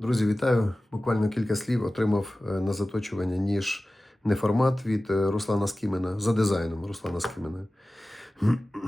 Друзі, вітаю! Буквально кілька слів отримав е, на заточування ніж не формат від е, Руслана Скімена за дизайном Руслана Скімена.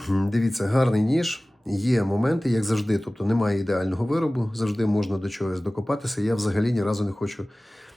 Дивіться, гарний ніж. Є моменти, як завжди, тобто немає ідеального виробу, завжди можна до чогось докопатися. Я взагалі ні разу не хочу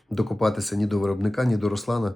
докопатися ні до виробника, ні до Руслана. У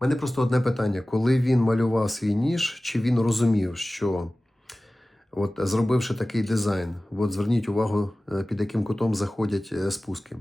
мене просто одне питання: коли він малював свій ніж, чи він розумів, що От зробивши такий дизайн, от зверніть увагу, е, під яким кутом заходять е, спуски.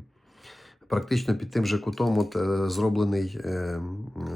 Практично під тим же кутом от, е, зроблений е,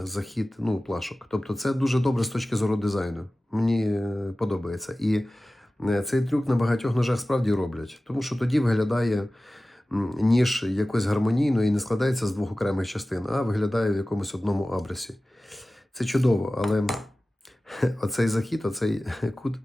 захід ну, плашок. Тобто це дуже добре з точки зору дизайну. Мені е, подобається. І е, цей трюк на багатьох ножах справді роблять, тому що тоді виглядає ніж якось гармонійно і не складається з двох окремих частин, а виглядає в якомусь одному абресі. Це чудово, але оцей захід, оцей кут.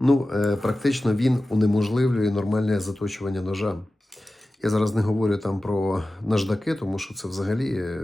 Ну, е, практично він унеможливлює нормальне заточування ножа. Я зараз не говорю там про наждаки, тому що це взагалі, е,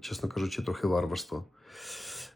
чесно кажучи, трохи варварство.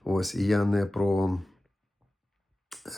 Ось, і я не про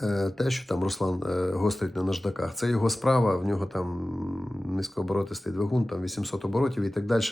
е, те, що там Руслан гострить на наждаках. Це його справа, в нього там низькооборотистий двигун, там 800 оборотів і так далі.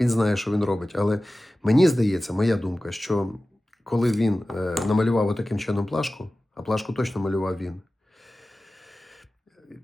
Він знає, що він робить. Але мені здається, моя думка, що коли він намалював таким чином плашку, а плашку точно малював він,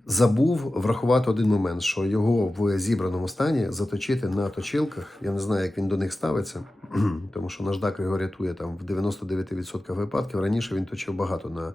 забув врахувати один момент, що його в зібраному стані заточити на точилках. Я не знаю, як він до них ставиться, тому що наждак його рятує там в 99% випадків. Раніше він точив багато на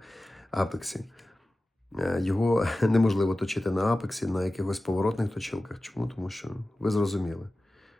апексі. Е, Його неможливо точити на апексі, на якихось поворотних точилках. Чому? Тому що ви зрозуміли.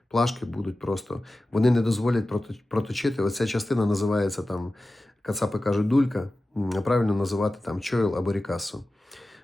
Плашки будуть просто, вони не дозволять проточити. Оця частина називається там, кацапи кажуть, дулька, правильно називати там чойл або рікасу.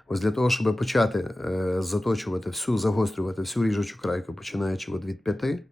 Ось для того, щоб почати е, заточувати всю, загострювати всю ріжучу крайку, починаючи от від п'яти,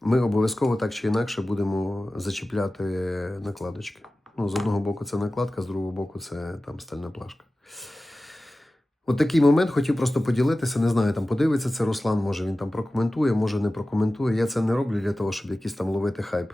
ми обов'язково так чи інакше будемо зачіпляти накладочки. Ну, з одного боку це накладка, з другого боку це там стальна плашка. От такий момент хотів просто поділитися. Не знаю, там подивиться це Руслан, може він там прокоментує, може не прокоментує. Я це не роблю для того, щоб якийсь там ловити хайп.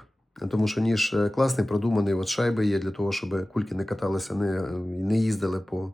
Тому що ніж е, класний, продуманий, от шайби є для того, щоб кульки не каталися, не, не їздили по е,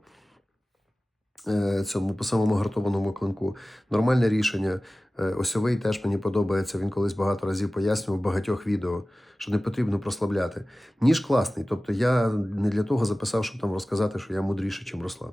цьому по самому гартованому клинку. Нормальне рішення. Е, Осьовий теж мені подобається. Він колись багато разів пояснював в багатьох відео, що не потрібно прослабляти. Ніж класний. Тобто я не для того записав, щоб там розказати, що я мудріший, ніж Руслан.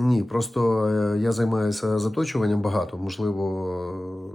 Ні, просто е, я займаюся заточуванням багато. Можливо,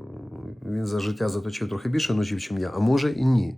він за життя заточив трохи більше ножів, ніж я, а може і ні.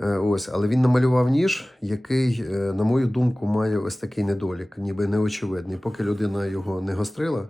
Е, Ось, але він намалював ніж, який, е, на мою думку, має ось такий недолік, ніби неочевидний. Поки людина його не гострила,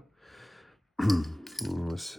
ось,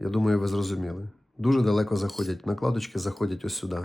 я думаю, ви зрозуміли. Дуже далеко заходять накладочки, заходять ось сюди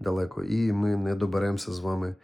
далеко, і ми не доберемося з вами.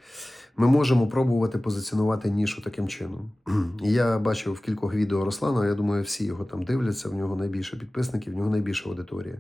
Ми можемо пробувати позиціонувати нішу таким чином. Я бачив в кількох відео Руслана, я думаю, всі його там дивляться, в нього найбільше підписників, в нього найбільша аудиторія.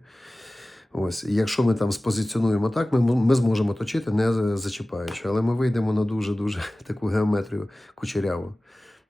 Ось, і якщо ми там спозиціонуємо так, ми, ми зможемо точити, не зачіпаючи. Але ми вийдемо на дуже-дуже таку геометрію кучеряву.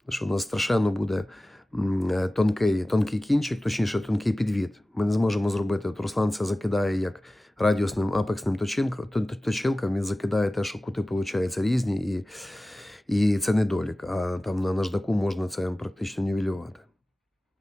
Що у нас страшенно буде е, тонкий, тонкий кінчик, точніше, тонкий підвід. Ми не зможемо зробити. От Руслан це закидає як радіусним апексним точинком, то- то- точилкам. Він закидає те, що кути виходять різні, і, і це недолік. А там на наждаку можна це практично нівелювати.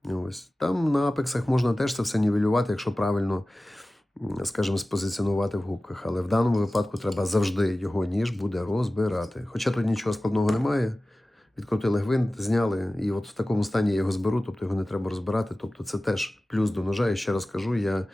Ось. Там на апексах можна теж це все нівелювати, якщо правильно скажімо, спозиціонувати в губках. Але в даному випадку треба завжди його ніж буде розбирати. Хоча тут нічого складного немає. Відкрутили гвинт, зняли, і от в такому стані я його зберу, тобто його не треба розбирати. Тобто це теж плюс до ножа. І ще раз кажу, я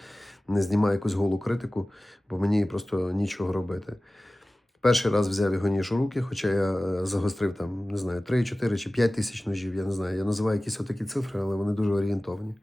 не знімаю якусь голу критику, бо мені просто нічого робити. Перший раз взяв його ніж у руки, хоча я е, загострив там, не знаю, 3, 4 чи 5 тисяч ножів, я не знаю. Я називаю якісь отакі цифри, але вони дуже орієнтовні.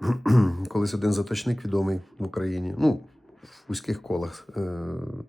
Колись один заточник відомий в Україні, ну, в вузьких колах, е,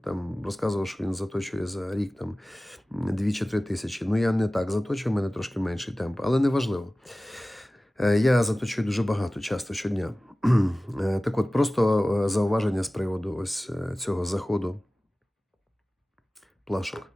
там розказував, що він заточує за рік там 2 чи 3 тисячі. Ну, я не так заточую, в мене трошки менший темп, але не важливо. Е, Я заточую дуже багато, часто щодня. Е, Так от, просто зауваження з приводу ось цього заходу плашок.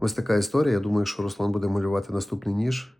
Ось така історія. Я думаю, якщо Руслан буде малювати наступний ніж,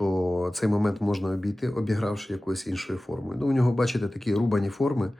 то цей момент можна обійти, обігравши якоюсь іншою формою. Ну, у нього, бачите, такі рубані форми,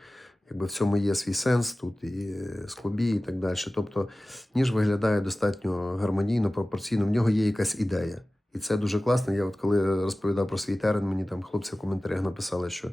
якби в цьому є свій сенс, тут і склобі, і так далі. Тобто, ніж виглядає достатньо гармонійно, пропорційно, в нього є якась ідея. І це дуже класно. Я от коли розповідав про свій терен, мені там хлопці в коментарях написали, що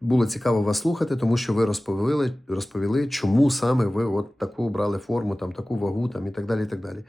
було цікаво вас слухати, тому що ви розповіли, розповіли чому саме ви от таку брали форму, там, таку вагу там, і так далі. і Так далі.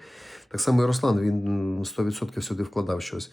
Так само і Руслан, він 100% сюди вкладав щось.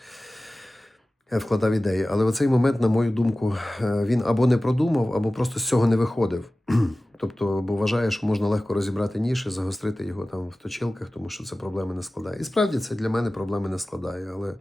Вкладав ідеї. Але в цей момент, на мою думку, е, він або не продумав, або просто з цього не виходив. Тобто, бо вважає, що можна легко розібрати ніж загострити його там в точилках, тому що це проблеми не складає. І справді це для мене проблеми не складає, але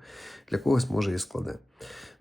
для когось може і складе.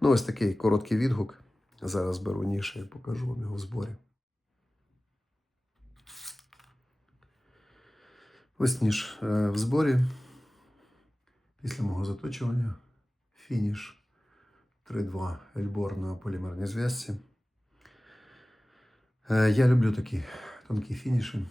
Ну, ось такий короткий відгук. Зараз беру ніж і покажу вам його в зборі. Ось ніж е, в зборі. Після мого заточування. Фініш 3-2 Ельбор на полімерній зв'язці. Е, Я люблю такі тонкі фініші.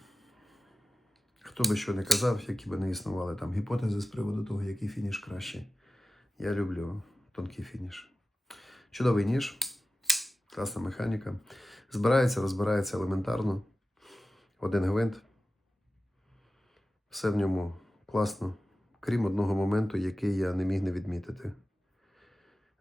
Хто би що не казав, які би не існували там гіпотези з приводу того, який фініш кращий. Я люблю тонкий фініш. Чудовий ніж, класна механіка. Збирається, розбирається елементарно. Один гвинт. Все в ньому класно, крім одного моменту, який я не міг не відмітити.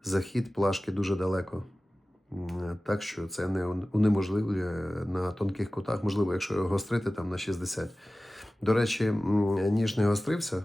Захід плашки дуже далеко. Так що це не унеможливлює на тонких кутах, можливо, якщо його гострити там на 60. До речі, ніж не гострився,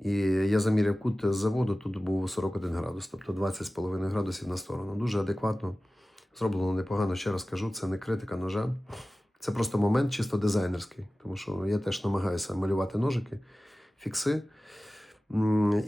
і я заміряв кут заводу, тут був 41 градус, тобто 20,5 градусів на сторону. Дуже адекватно. Зроблено непогано, ще раз кажу, це не критика ножа. Це просто момент чисто дизайнерський, тому що я теж намагаюся малювати ножики, фікси.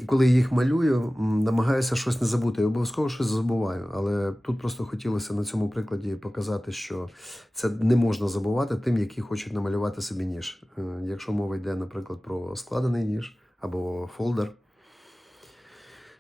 І коли я їх малюю, намагаюся щось не забути. Я обов'язково щось забуваю. Але тут просто хотілося на цьому прикладі показати, що це не можна забувати тим, які хочуть намалювати собі ніж. Е, Якщо мова йде, наприклад, про складений ніж або фолдер,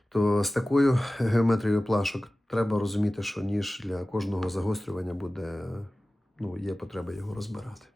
то з такою геометрією плашок треба розуміти, що ніж для кожного загострювання буде, ну, є потреба його розбирати.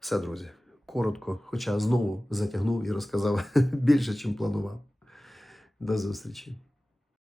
Все, друзі, коротко, хоча знову затягнув і розказав більше, чим планував. До зустрічі.